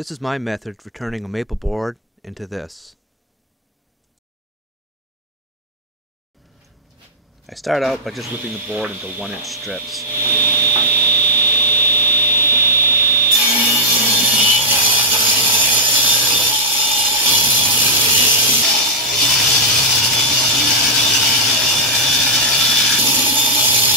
This is my method for turning a maple board into this. I start out by just ripping the board into one inch strips.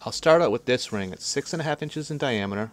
I'll start out with this ring. It's six and a half inches in diameter.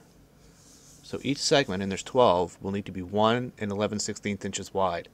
So each segment, and there's 12, will need to be 1 and 11 16th inches wide.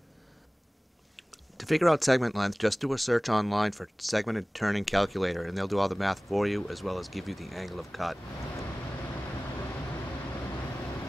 To figure out segment length, just do a search online for segmented turning calculator and they'll do all the math for you as well as give you the angle of cut.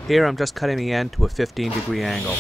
Here I'm just cutting the end to a 15 degree angle.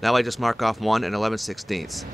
Now I just mark off 1 and 11 sixteenths.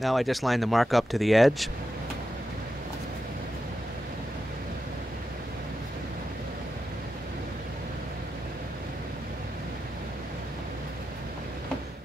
Now I just line the mark up to the edge.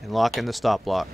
And lock in the stop block.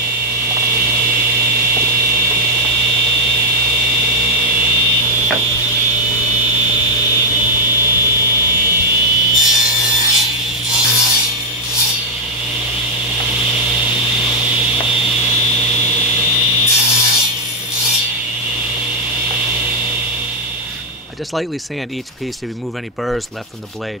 Just lightly sand each piece to remove any burrs left from the blade.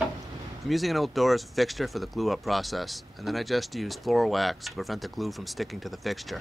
I'm using an old door as a fixture for the glue up process, and then I just use floor wax to prevent the glue from sticking to the fixture.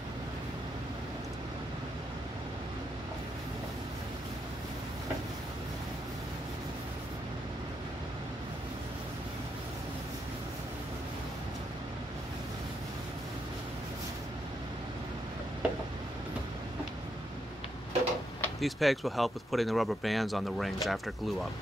These pegs will help with putting the rubber bands on the rings after glue up.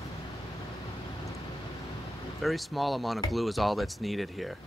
A very small amount of glue is all that's needed here.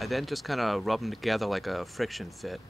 I then just kind of rub them together like a friction fit.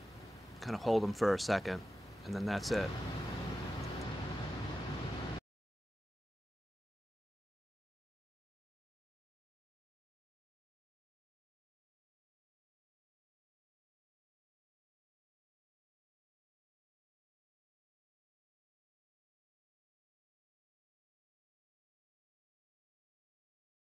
Kind of hold them for a second, and then that's it.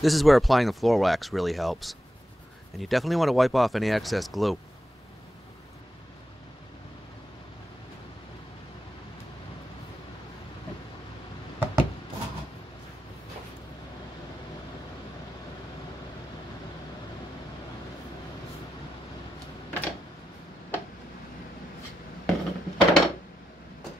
This is where applying the floor wax really helps. And you definitely want to wipe off any excess glue.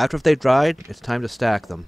After they've dried, it's time to stack them.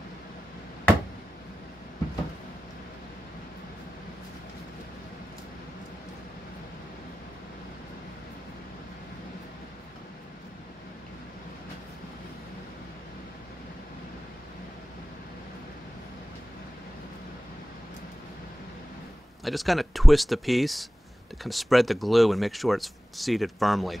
I just kind of twist the piece to kind of spread the glue and make sure it's seated firmly.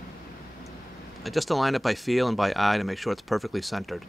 I just align it by feel and by eye to make sure it's perfectly centered.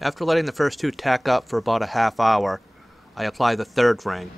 After letting the first two tack up for about a half hour, I apply the third ring.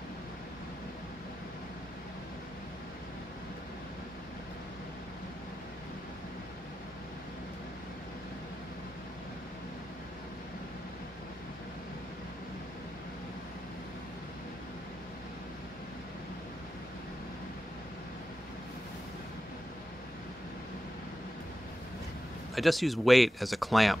I just use weight as a clamp.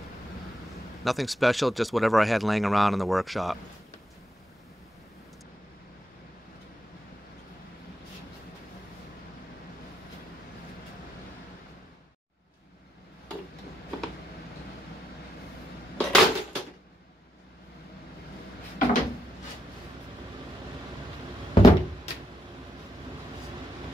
Nothing special, just whatever I had laying around in the workshop.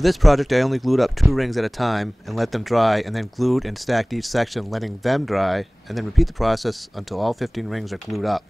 For this project I only glued up two rings at a time and let them dry and then glued and stacked each section letting them dry and then repeat the process until all 15 rings are glued up.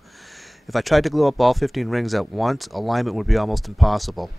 If I tried to glue up all 15 rings at once, alignment would be almost impossible.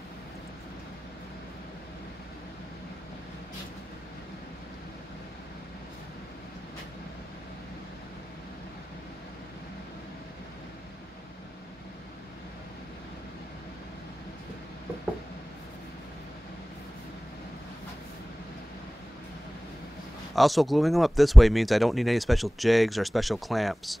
Also, gluing them up this way means I don't need any special jigs or special clamps.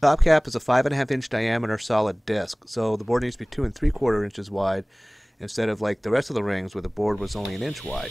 Top cap is a five and a half inch diameter solid disc, so the board needs to be two and three quarter inches wide instead of like the rest of the rings where the board was only an inch wide.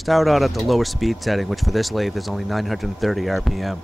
I started out at the lower speed setting, which for this lathe is only 930 RPM.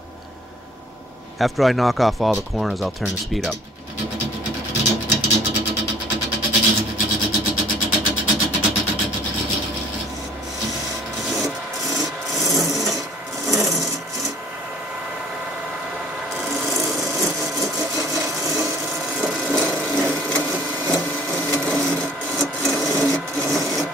After I knock off all the corners, I'll turn the speed up.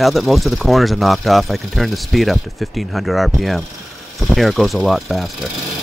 Now that most of the corners are knocked off, I can turn the speed up to 1500 RPM. From here it goes a lot faster.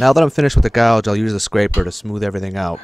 Now that I'm finished with the gouge, I'll use the scraper to smooth everything out.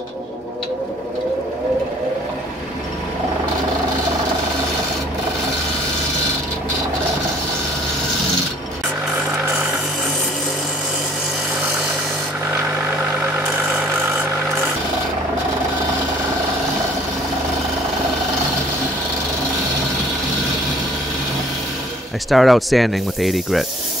I start out sanding with 80 grit.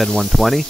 Then 120.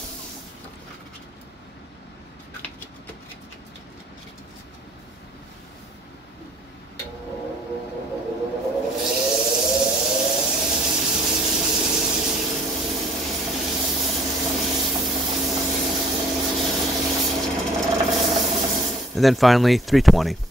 And then finally 320.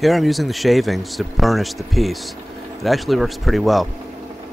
Here I'm using the shavings to burnish the piece. It actually works pretty well.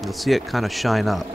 You'll see it kind of shine up.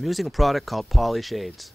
I'm using a product called Poly Shades.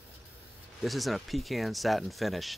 This is in a pecan satin finish.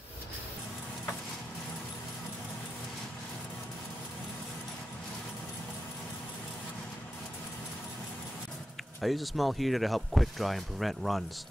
I use a small heater to help quick dry and prevent runs.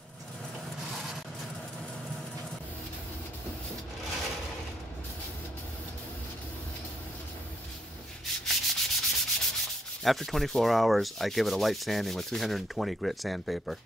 After 24 hours, I give it a light sanding with 320 grit sandpaper.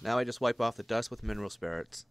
Now I just wipe off the dust with mineral spirits.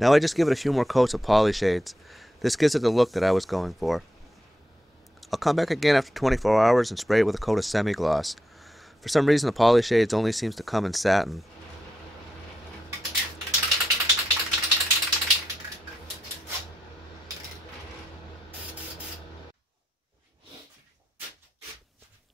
Now I just give it a few more coats of poly shades. This gives it the look that I was going for. I'll come back again after 24 hours and spray it with a coat of semi-gloss. For some reason the poly shades only seems to come in satin.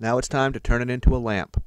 Now it's time to turn it into a lamp.